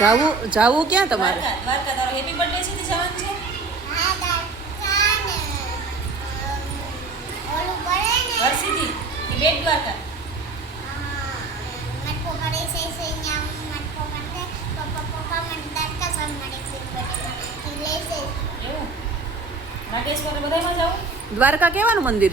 જાવું જાવું ક્યાં તમારે? દ્વારકા દ્વારકા તારો હેપી બર્થડે છે તે જવાનું છે? હા બેટ દ્વારકા. મટકો પડે છે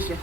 છે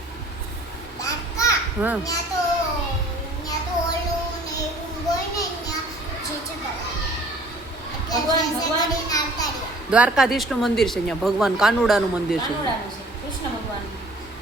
ભગવાન- ભગવાન- દ્વારકાધીશનું મંદિર છે અહીંયા ભગવાન કાનુડાનું મંદિર છે. કૃષ્ણ ભગવાન.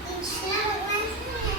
કૃષ્ણ ભગવાન છે ને?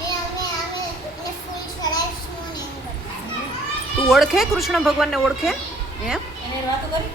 એ અમે અમે એને ફૂલ ચડાવીશું ને એવું બધું તું ઓળખે કૃષ્ણ ભગવાનને ઓળખે? એમ? એને વાતો કરી.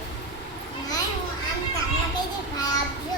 ના હું આમ કાના કહી દે ભાઈ આપજો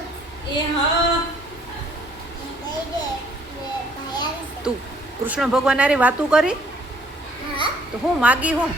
એ હા. એ કહી દે કે ભાઈ આવશે તું કૃષ્ણ ભગવાન આરી વાતું કરી? તો હું માગી હું.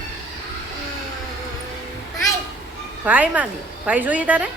ભાઈ માગી. ભાઈ જોઈએ તારે?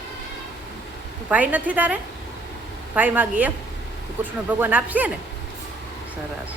ભાઈ નથી તારે? ભાઈ માગી એમ. કૃષ્ણ ભગવાન આપશે ને? સરસ.